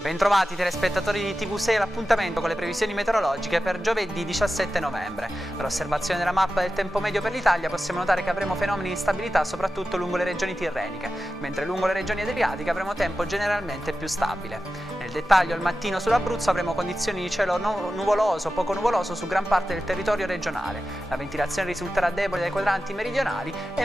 Bentrovati telespettatori di TV6 all'appuntamento con le previsioni meteorologiche per giovedì 17 novembre. Per osservazione della mappa del tempo medio per l'Italia possiamo notare che avremo fenomeni di instabilità soprattutto lungo le regioni tirreniche, mentre lungo le regioni adriatiche avremo tempo generalmente più stabile. Nel dettaglio al mattino sull'Abruzzo avremo condizioni di cielo nuvoloso o poco nuvoloso su gran parte del territorio regionale. La ventilazione risulterà debole dai quadranti meridionali e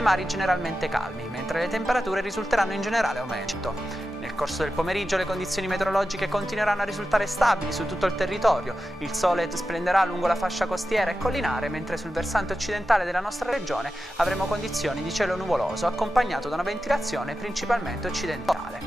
mari generalmente calmi, mentre le temperature risulteranno in generale aumento. Corso del pomeriggio le condizioni meteorologiche continueranno a risultare stabili su tutto il territorio. Il sole splenderà lungo la fascia costiera e collinare, mentre sul versante occidentale della nostra regione avremo condizioni di cielo nuvoloso, accompagnato da una ventilazione principalmente occidentale.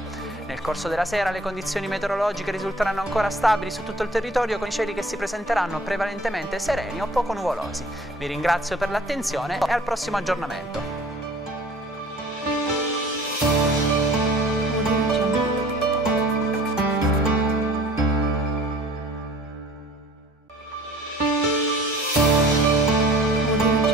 Nel corso della sera le condizioni meteorologiche risulteranno ancora stabili su tutto il territorio con i cieli che si presenteranno prevalentemente sereni o poco nuvolosi. Vi ringrazio per l'attenzione e al prossimo aggiornamento.